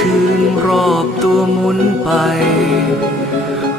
คืนรอบตัวหมุนไป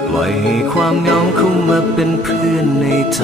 ปล่อยให้ความเงาเข้ามาเป็นเพื่อนในใจ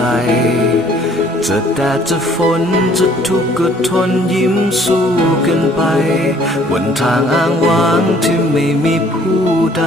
จะแดดจะฝนจะทุกข์ก็ทนยิ้มสู้กันไปบนทางอ้างว้างที่ไม่มีผู้ใด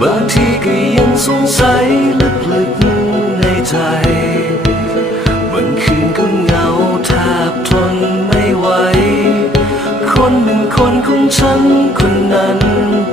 บางทีก็ยังสงสัย มึงคนของฉันคนนั้น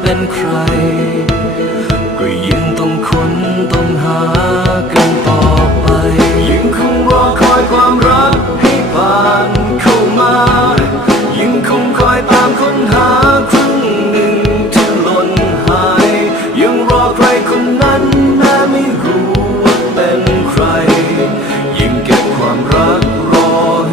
เป็นใคร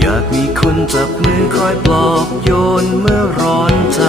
อยากมีคนจับมือคอยปลอบโยนเมื่อร้อนใจ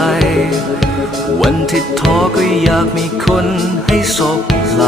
วันที่ท้อก็อยากมีคนให้สบไหล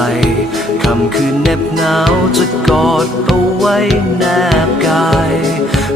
คำคืนเน็บหนาวจะกอดเอาไว้แนบกาย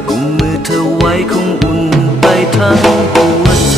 กุมมือเธอไว้คงอุ่นไปทั้งหัวใจ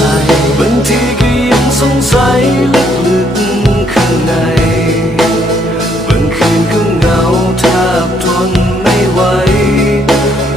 ไหว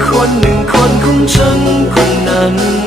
คนหนึ่งคนของฉันคนนั้น